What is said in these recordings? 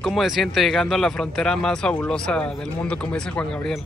¿Cómo se siente llegando a la frontera más fabulosa del mundo, como dice Juan Gabriel?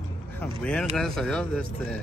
Bien, gracias a Dios. Este,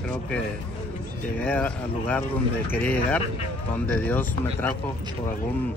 creo que llegué al lugar donde quería llegar, donde Dios me trajo por algún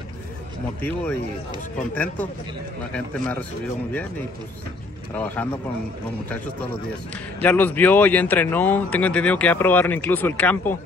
motivo y pues contento. La gente me ha recibido muy bien y pues trabajando con los muchachos todos los días. Ya los vio, ya entrenó, tengo entendido que ya probaron incluso el campo.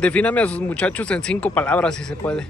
Defíname a sus muchachos en cinco palabras si se puede.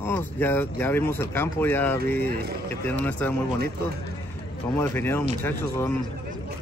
No, ya, ya vimos el campo, ya vi que tiene un estadio muy bonito. Como definieron muchachos, son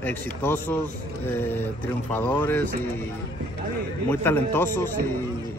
exitosos, eh, triunfadores y muy talentosos y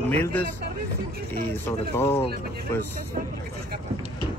humildes y sobre todo pues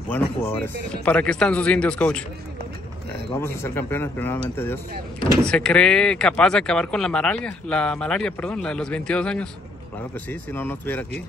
buenos jugadores. ¿Para qué están sus indios, coach? Eh, vamos a ser campeones, primeramente Dios. ¿Se cree capaz de acabar con la malaria? La malaria, perdón, la de los 22 años. Claro que sí, si no, no estuviera aquí.